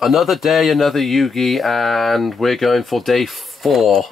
another day, another Yugi, and we're going for day four.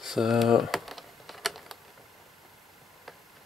So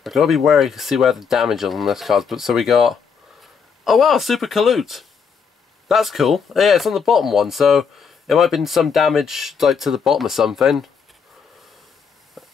I gotta be wary to see where the damage is on this card. But so we got oh wow, Super Kalut. That's cool. Yeah, it's on the bottom one, so it might have been some damage like to the bottom or something.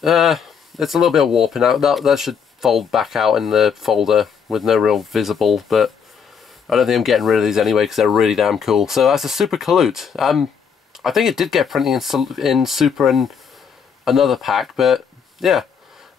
Uh, it's a little bit of warping out. That that should fold back out in the folder with no real visible, but I don't think I'm getting rid of these anyway because they're really damn cool. So that's a Super Kalut. Um, I think it did get printing in, in Super and another pack, but yeah.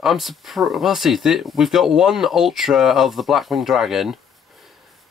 I'm surprised. Well, see, we've got one Ultra of the Blackwing Dragon.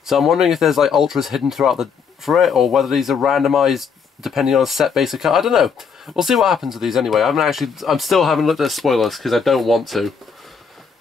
So I'm wondering if there's like Ultras hidden throughout the for it, or whether these are randomized depending on set basic card. I don't know. We'll see what happens with these anyway. I'm actually, I'm still haven't looked at spoilers because I don't want to.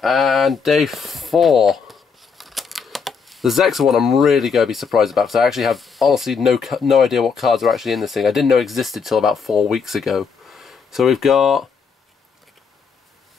And day four. The Zexal one I'm really going to be surprised about because I actually have honestly no no idea what cards are actually in this thing. I didn't know existed till about four weeks ago. So we've got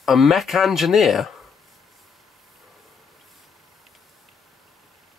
a mech engineer.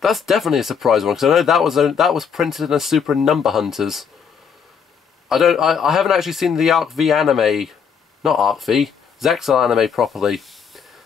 That's definitely a surprise one because I know that was a, that was printed in a Super Number Hunters. I don't. I, I haven't actually seen the Arc V anime, not Arc V, Zexal anime properly.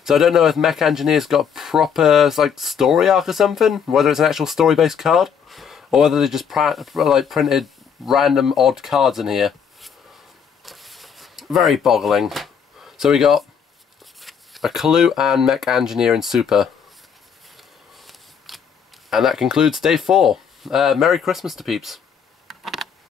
So I don't know if Mech Engineer's got proper like story arc or something. Whether it's an actual story-based card, or whether they just like printed random odd cards in here. Very boggling. So we got Kalut and Mech Engineer in Super. And that concludes day four. Uh, Merry Christmas to peeps.